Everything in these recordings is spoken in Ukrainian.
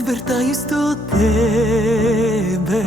звертаюсь до тебе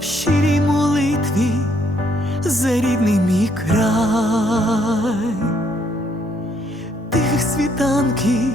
в щирій молитві за рідний мій край, тихих світанків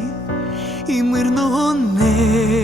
і мирного неба.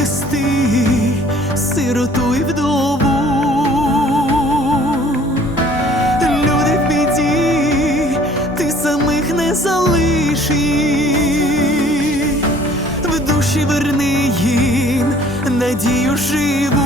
захисти сироту і вдову, люди в біді, ти самих не залиш їх, в душі верни їм надію живу.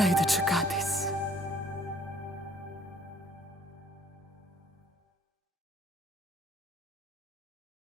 dai da cercati.